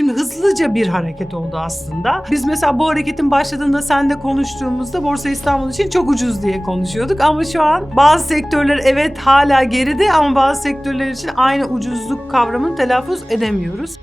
Şimdi hızlıca bir hareket oldu aslında. Biz mesela bu hareketin başladığında sen de konuştuğumuzda Borsa İstanbul için çok ucuz diye konuşuyorduk ama şu an bazı sektörler evet hala geride ama bazı sektörler için aynı ucuzluk kavramını telaffuz edemiyoruz.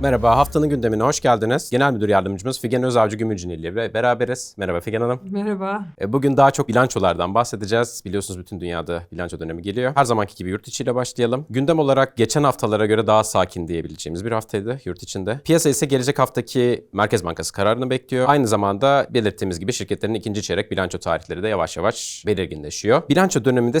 Merhaba, haftanın gündemine hoş geldiniz. Genel Müdür Yardımcımız Figen Özavcı Gümülcineli ile beraberiz. Merhaba Figen Hanım. Merhaba. E, Bugün daha çok bilançolardan bahsedeceğiz. Biliyorsunuz bütün dünyada bilanço dönemi geliyor. Her zamanki gibi yurt içiyle başlayalım. Gündem olarak geçen haftalara göre daha sakin diyebileceğimiz bir haftaydı yurt içinde. Piyasa ise gelecek haftaki Merkez Bankası kararını bekliyor. Aynı zamanda belirttiğimiz gibi şirketlerin ikinci çeyrek bilanço tarihleri de yavaş yavaş belirginleşiyor. Bilanço döneminde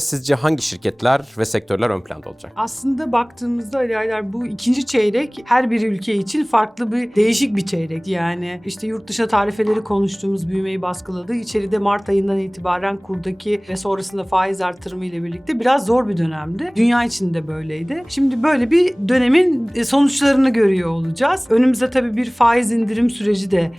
sizce hangi şirketler ve sektörler ön planda olacak? Aslında baktığımızda Ali Aydar bu ikinci çeyrek her bir ülke için farklı bir değişik bir çeyrek. Yani işte yurt dışı tarifeleri konuştuğumuz büyümeyi baskıladı. İçeride Mart ayından itibaren kurdaki ve sonrasında faiz artırımı ile birlikte biraz zor bir dönemdi. Dünya için de böyleydi. Şimdi böyle bir dönemin e, sonuçlarını görüyor olacağız. Önümüzde tabii bir faiz indirim süreci de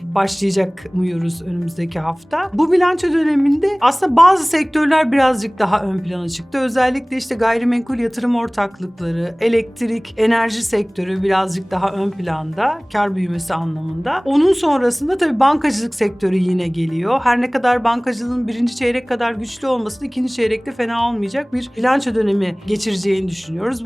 başlayacak umuyoruz önümüzdeki hafta. Bu bilanço döneminde aslında bazı sektörler birazcık daha ön plana çıktı. Özellikle işte gayrimenkul yatırım ortaklıkları, elektrik, enerji sektörü birazcık daha ön planda kar büyümesi anlamında. Onun sonrasında tabii bankacılık sektörü yine geliyor. Her ne kadar bankacılığın birinci çeyrek kadar güçlü olması da ikinci çeyrekte fena olmayacak bir bilanço dönemi geçireceğini düşünüyoruz.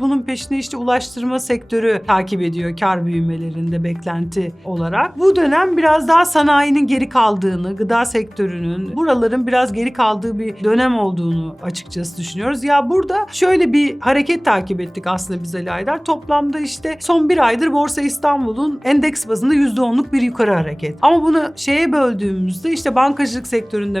Bunun peşine işte ulaştırma sektörü takip ediyor kar büyümelerinde beklenti olarak. Bu dönem biraz daha sanayinin geri kaldığını, gıda sektörünün, buraların biraz geri kaldığı bir dönem olduğunu açıkçası düşünüyoruz. Ya burada şöyle bir hareket takip ettik aslında biz Ali Aydar. Toplamda işte son bir aydır Borsa İstanbul'un endeks bazında %10'luk bir yukarı hareket. Ama bunu şeye böldüğümüzde işte bankacılık sektöründe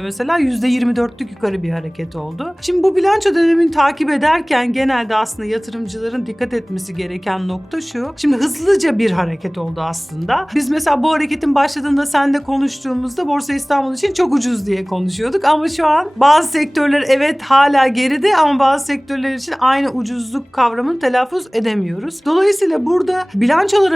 mesela %24'lük yukarı bir hareket oldu. Şimdi bu bilanço dönemini takip ederken genelde aslında yatırımcıların dikkat etmesi gereken nokta şu. Şimdi hızlıca bir hareket oldu aslında. Biz mesela bu hareketin başladığında sen de konuştuğumuzda Borsa İstanbul için çok ucuz diye konuşuyorduk ama şu an bazı sektörler evet hala geride ama bazı sektörler için aynı ucuzluk kavramını telaffuz edemiyoruz. Dolayısıyla burada bilançolar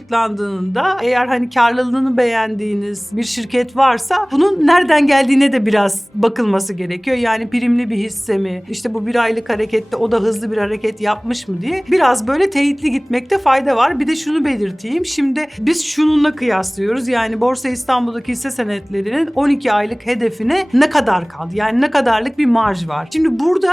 açıklandığında eğer hani karlılığını beğendiğiniz bir şirket varsa bunun nereden geldiğine de biraz bakılması gerekiyor. Yani primli bir hisse mi? İşte bu bir aylık harekette o da hızlı bir hareket yapmış mı diye biraz böyle teyitli gitmekte fayda var. Bir de şunu belirteyim. Şimdi biz şununla kıyaslıyoruz. Yani Borsa İstanbul'daki hisse senetlerinin 12 aylık hedefine ne kadar kaldı? Yani ne kadarlık bir marj var? Şimdi burada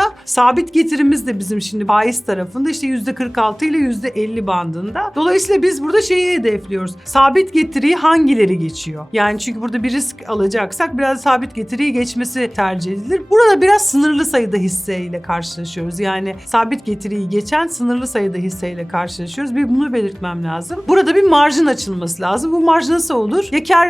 sabit getirimiz de bizim şimdi faiz tarafında işte %46 ile %50 bandında. Dolayısıyla biz burada şeyi hedefliyoruz. Sabit getiriyi hangileri geçiyor? Yani çünkü burada bir risk alacaksak biraz sabit getiriyi geçmesi tercih edilir. Burada biraz sınırlı sayıda hisseyle karşılaşıyoruz. Yani sabit getiriyi geçen sınırlı sayıda hisseyle karşılaşıyoruz. Bir bunu belirtmem lazım. Burada bir marjın açılması lazım. Bu marj nasıl olur? Ya kar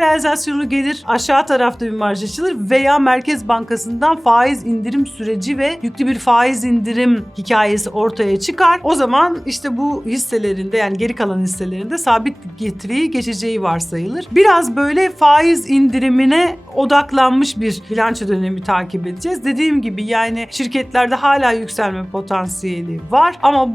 realizasyonu gelir aşağı tarafta bir marj açılır veya Merkez Bankası'ndan faiz indirim süreci ve yüklü bir faiz indirim hikayesi ortaya çıkar. O zaman işte bu hisselerinde yani geri kalan hisselerinde sabit getiriyi geçeceği varsayılır. Biraz böyle faiz indirimine odaklanmış bir bilanço dönemi takip edeceğiz. Dediğim gibi yani şirketlerde hala yükselme potansiyeli var ama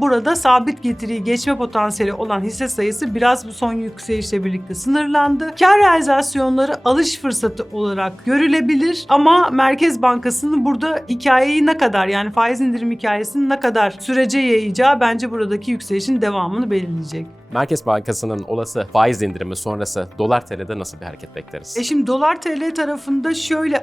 burada sabit getiriyi geçme potansiyeli olan hisse sayısı biraz bu son yükselişle birlikte sınırlandı. Kar realizasyonları alış fırsatı olarak görülebilir ama Merkez Bankası'nın burada hikayeyi ne kadar yani faiz indirim hikayesini ne kadar sürece yayacağı bence buradaki yükselişin devamını belirleyecek. Merkez Bankası'nın olası faiz indirimi sonrası dolar TL'de nasıl bir hareket bekleriz? E şimdi dolar TL tarafında şöyle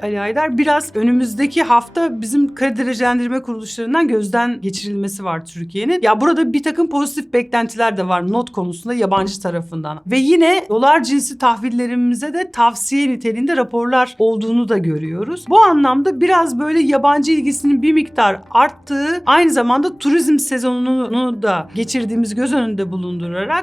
Ali Aydar biraz önümüzdeki hafta bizim kredi derecelendirme kuruluşlarından gözden geçirilmesi var Türkiye'nin. Ya burada bir takım pozitif beklentiler de var not konusunda yabancı tarafından. Ve yine dolar cinsi tahvillerimize de tavsiye niteliğinde raporlar olduğunu da görüyoruz. Bu anlamda biraz böyle yabancı ilgisinin bir miktar arttığı aynı zamanda turizm sezonunu da geçirdiğimiz göz önünde bulundurarak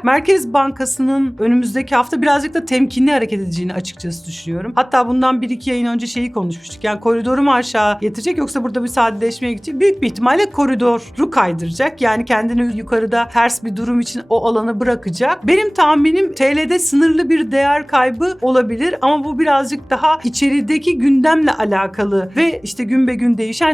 Merkez Bankası'nın önümüzdeki hafta birazcık da temkinli hareket edeceğini açıkçası düşünüyorum. Hatta bundan bir iki yayın önce şeyi konuşmuştuk. Yani koridoru mu aşağı getirecek yoksa burada bir sadeleşmeye gidecek? Büyük bir ihtimalle koridoru kaydıracak. Yani kendini yukarıda ters bir durum için o alanı bırakacak. Benim tahminim TL'de sınırlı bir değer kaybı olabilir ama bu birazcık daha içerideki gündemle alakalı ve işte gün be gün değişen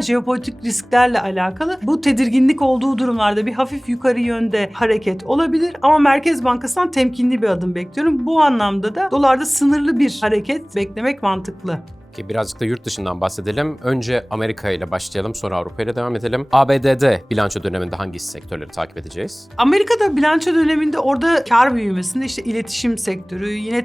jeopolitik risklerle alakalı. Bu tedirginlik olduğu durumlarda bir hafif yukarı yönde hareket olabilir ama Merkez Bankası'ndan temkinli bir adım bekliyorum. Bu anlamda da dolarda sınırlı bir hareket beklemek mantıklı. Peki birazcık da yurt dışından bahsedelim. Önce Amerika ile başlayalım, sonra Avrupa ile devam edelim. ABD'de bilanço döneminde hangi sektörleri takip edeceğiz? Amerika'da bilanço döneminde orada kar büyümesinde işte iletişim sektörü, yine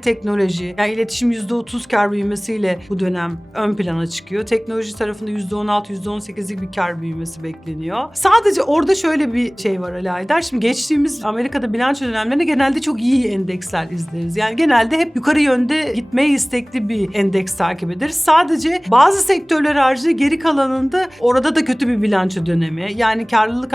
teknoloji. Yani iletişim %30 kar büyümesiyle bu dönem ön plana çıkıyor. Teknoloji tarafında %16, %18'lik bir kar büyümesi bekleniyor. Sadece orada şöyle bir şey var Ali Aydar. Şimdi geçtiğimiz Amerika'da bilanço dönemlerinde genelde çok iyi endeksler izleriz. Yani genelde hep yukarı yönde gitmeye istekli bir endeks takip ederiz. Sadece bazı sektörler harici geri kalanında orada da kötü bir bilanço dönemi. Yani karlılık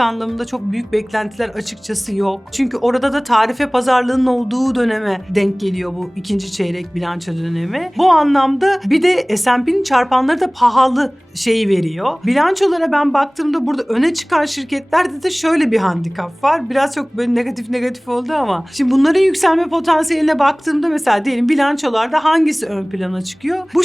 anlamında çok büyük beklentiler açıkçası yok. Çünkü orada da tarife pazarlığının olduğu döneme denk geliyor bu ikinci çeyrek bilanço dönemi. Bu anlamda bir de S&P'nin çarpanları da pahalı şeyi veriyor. Bilançolara ben baktığımda burada öne çıkan şirketlerde de şöyle bir handikap var. Biraz çok böyle negatif negatif oldu ama. Şimdi bunların yükselme potansiyeline baktığımda mesela diyelim bilançolarda hangisi ön plana çıkıyor? Bu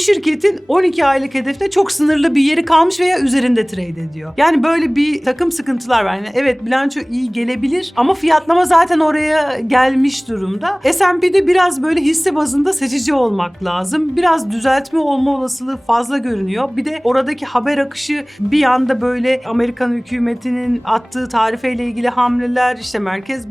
şirketin 12 aylık hedefte çok sınırlı bir yeri kalmış veya üzerinde trade ediyor. Yani böyle bir takım sıkıntılar var. Yani evet bilanço iyi gelebilir ama fiyatlama zaten oraya gelmiş durumda. S&P'de biraz böyle hisse bazında seçici olmak lazım. Biraz düzeltme olma olasılığı fazla görünüyor. Bir de oradaki haber akışı bir anda böyle Amerikan hükümetinin attığı tarifeyle ilgili hamleler, işte Merkez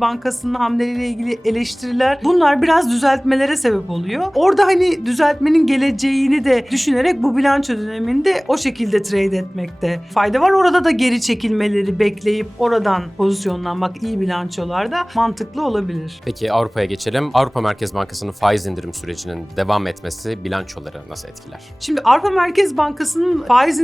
Bankası'nın hamleleriyle ilgili eleştiriler bunlar biraz düzeltmelere sebep oluyor. Orada hani düzeltmenin geleceğini de düşünerek bu bilanço döneminde o şekilde trade etmekte fayda var. Orada da geri çekilmeleri bekleyip oradan pozisyonlanmak iyi bilançolarda mantıklı olabilir. Peki Avrupa'ya geçelim. Avrupa Merkez Bankası'nın faiz indirim sürecinin devam etmesi bilançoları nasıl etkiler? Şimdi Avrupa Merkez Bankası'nın faiz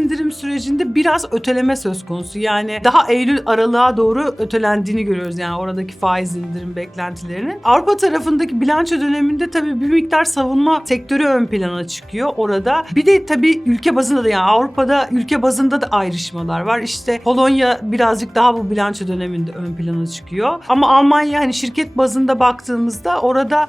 indirim sürecinde biraz öteleme söz konusu. Yani daha Eylül aralığa doğru ötelendiğini görüyoruz yani oradaki faiz indirim beklentilerinin. Avrupa tarafındaki bilanço döneminde tabii bir miktar savunma sektörü ön plana çıkıyor orada. Bir de tabii ülke bazında da yani Avrupa'da ülke bazında da ayrışmalar var. İşte Polonya birazcık daha bu bilanço döneminde ön plana çıkıyor. Ama Almanya hani şirket bazında baktığımızda orada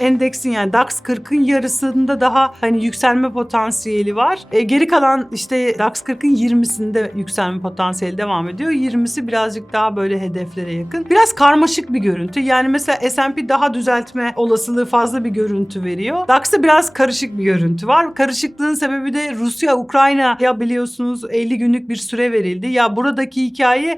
endeksin yani DAX 40'ın yarısında daha hani yükselme potansiyeli var. E, geri kalan işte DAX 40'ın 20'sinde yükselme potansiyeli devam ediyor. 20'si birazcık daha böyle hedeflere yakın. Biraz karmaşık bir görüntü. Yani mesela S&P daha düzeltme olasılığı fazla bir görüntü veriyor. DAX'ta biraz karışık bir görüntü var. Karışıklığın sebebi de Rusya, Ukrayna ya biliyorsunuz 50 günlük bir süre verildi. Ya buradaki hikaye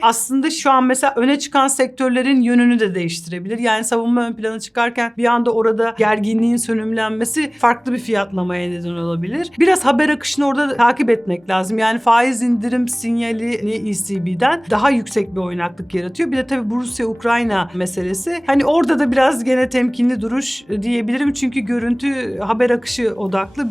aslında şu an mesela öne çıkan sektörlerin yönünü de değiştirebilir. Yani savunma ön plana çıkarken bir anda orada gerginliğin sönümlenmesi farklı bir fiyatlamaya neden olabilir. Biraz haber akışını orada takip etmek lazım. Yani faiz indirim sinyali ECB'den daha yüksek bir oynaklık yaratıyor. Bir de tabii bu Rusya-Ukrayna meselesi. Hani orada da biraz gene temkinli duruş diyebilirim. Çünkü görüntü haber akışı odaklı.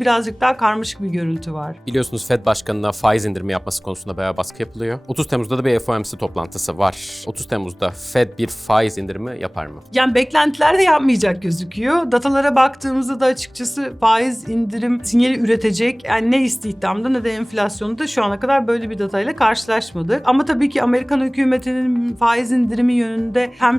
Birazcık daha karmaşık bir görüntü var. Biliyorsunuz Fed Başkanı'na faiz indirimi yapması konusunda bayağı baskı yapılıyor. 30 Temmuz'da da bir FOMC toplantısı var. 30 Temmuz'da Fed bir faiz indirimi yapar mı? Yani beklentiler de yapmayacak gözüküyor. Datalara baktığımızda da açıkçası faiz indirim sinyali üretecek. Yani ne istihdamda ne de enflasyonda şu ana kadar böyle bir datayla karşılaşmadık. Ama tabii ki Amerikan hükümetinin faiz indirimi yönünde hem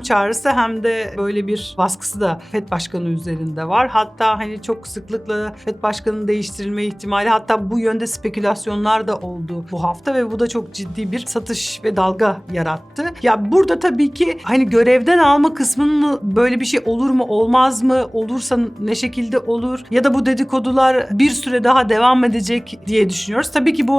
çağrısı hem de böyle bir baskısı da FED Başkanı üzerinde var. Hatta hani çok sıklıkla FED Başkanı'nın değiştirilme ihtimali hatta bu yönde spekülasyonlar da oldu bu hafta ve bu da çok ciddi bir satış ve dalga yarattı. Ya burada tabii ki hani görevden alma kısmının böyle bir şey olur mu olmaz mı olursa ne şekilde olur ya da bu dedikodular bir süre daha devam edecek diye düşünüyoruz. Tabii ki bu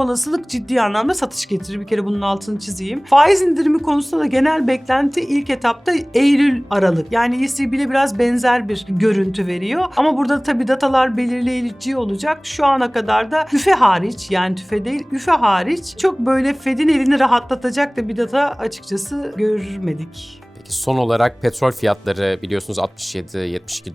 olasılık ciddi anlamda satış getirir. Bir kere bunun altını çizeyim. Faiz indirimi konusunda da genel beklenti ilk etapta Eylül Aralık. Yani ECB ile biraz benzer bir görüntü veriyor. Ama burada tabii datalar belirleyici olacak. Şu ana kadar da üfe hariç yani tüfe değil üfe hariç çok böyle Fed'in elini rahatlatacak da bir data açıkçası görmedik. Peki son olarak petrol fiyatları biliyorsunuz 67-72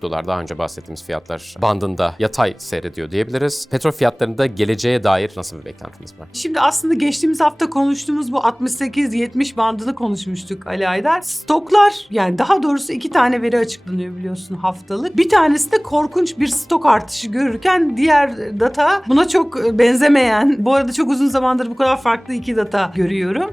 dolar daha önce bahsettiğimiz fiyatlar bandında yatay seyrediyor diyebiliriz. Petrol fiyatlarında geleceğe dair nasıl bir beklentiniz var? Şimdi aslında geçtiğimiz hafta konuştuğumuz bu 68-70 bandını konuşmuştuk Ali Aydar. Stoklar yani daha doğrusu iki tane veri açıklanıyor biliyorsun haftalık. Bir tanesi de korkunç bir stok artışı görürken diğer data buna çok benzemeyen. Bu arada çok uzun zamandır bu kadar farklı iki data görüyorum.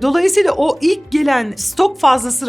Dolayısıyla o ilk gelen stok fazlası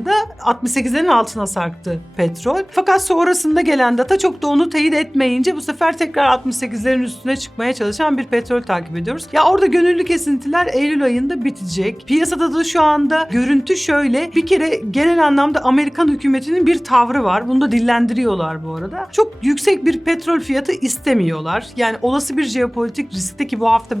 rakamında 68'lerin altına sarktı petrol. Fakat sonrasında gelen data çok da onu teyit etmeyince bu sefer tekrar 68'lerin üstüne çıkmaya çalışan bir petrol takip ediyoruz. Ya orada gönüllü kesintiler Eylül ayında bitecek. Piyasada da şu anda görüntü şöyle. Bir kere genel anlamda Amerikan hükümetinin bir tavrı var. Bunu da dillendiriyorlar bu arada. Çok yüksek bir petrol fiyatı istemiyorlar. Yani olası bir jeopolitik riskte ki bu hafta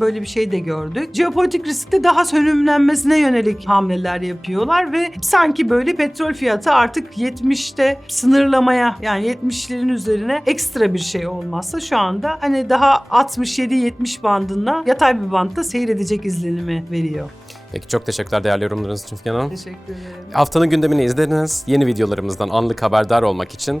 böyle bir şey de gördük. Jeopolitik riskte daha sönümlenmesine yönelik hamleler yapıyorlar ve sanki böyle petrol fiyatı artık 70'te sınırlamaya yani 70'lerin üzerine ekstra bir şey olmazsa şu anda hani daha 67-70 bandında yatay bir bantta seyredecek izlenimi veriyor. Peki çok teşekkürler değerli yorumlarınız için Figen Hanım. Teşekkür ederim. Haftanın gündemini izlediniz. Yeni videolarımızdan anlık haberdar olmak için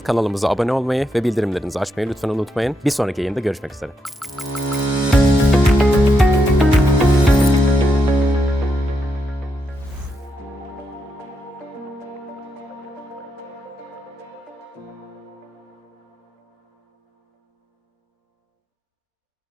kanalımıza abone olmayı ve bildirimlerinizi açmayı lütfen unutmayın. Bir sonraki yayında görüşmek üzere.